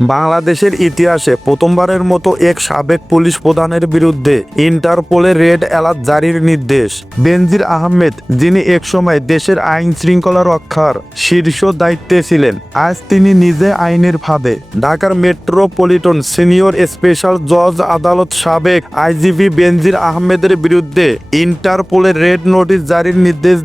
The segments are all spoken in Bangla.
বাংলাদেশের ইতিহাসে প্রথমবারের মতো এক সাবেক পুলিশ প্রধানের বিরুদ্ধে ইন্টারপোলের রেড অ্যালার্ট জারির নির্দেশ। বেনজির আহমেদ, যিনি একসময় দেশের আইন শৃঙ্খলা রক্ষার শীর্ষ দায়িত্বে ছিলেন, আজ তিনি নিজে আইনের ফাঁদে। ঢাকার মেট্রোপলিটন সিনিয়র স্পেশাল জজ আদালত সাবেক আইজিপি বেনজির আহমেদের বিরুদ্ধে ইন্টারপোলের রেড নোটিশ জারির নির্দেশ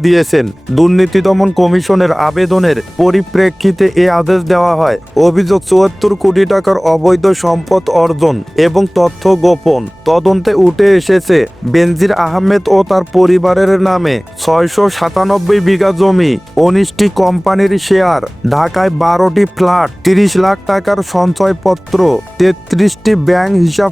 দিয়েছেন। দুর্নীতি দমন কমিশনের আবেদনের পরিপ্রেক্ষিতে এ আদেশ দেওয়া হয়। অভিযোগ চুয়াত্তর কোটি টাকার অবৈধ সম্পদ অর্জন এবং তথ্য গোপন তদন্তে উঠে এসেছে বেনজির আহমেদ ও তার পরিবারের নামে ছয়শো সাতানব্বই বিঘা জমি উনিশটি কোম্পানির শেয়ার। ঢাকায় বারোটি ফ্ল্যাট, তিরিশ লাখ টাকার সঞ্চয়পত্র, তেত্রিশটি ব্যাংক হিসাব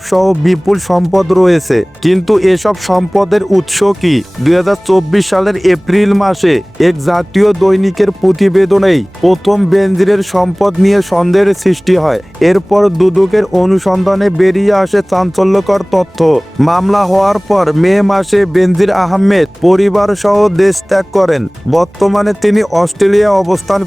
সহ বিপুল সম্পদ রয়েছে। কিন্তু এসব সম্পদের উৎস কি? দুই হাজার চব্বিশ সালের এপ্রিল মাসে এক জাতীয় দৈনিকের প্রতিবেদনেই প্রথম বেনজিরের সম্পদ নিয়ে সন্দেহের সৃষ্টি হয়। এরপর দুদকের অনুসন্ধানে বেরিয়ে আসে চাঞ্চল্যকর তথ্য। মামলা হওয়ার পর মে মাসে বেনজির আহমেদ পরিবার সহ দেশ ত্যাগ করেন। বর্তমানে তিনি অস্ট্রেলিয়া অবস্থান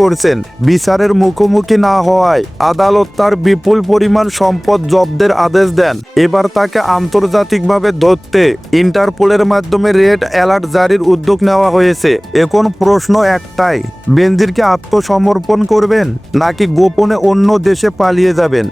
করছেন। বিচারের মুখোমুখি না হওয়ায় আদালত তার বিপুল পরিমাণ সম্পদ জব্দের আদেশ দেন। এবার তাকে আন্তর্জাতিকভাবে ধরতে ইন্টারপোলের মাধ্যমে রেড অ্যালার্ট জারির উদ্যোগ নেওয়া হয়েছে। এখন প্রশ্ন একটাই, বেনজিরকে আত্মসমর্পণ করবেন নাকি গোপনে অন্য দেশে পালিয়ে যাবেন।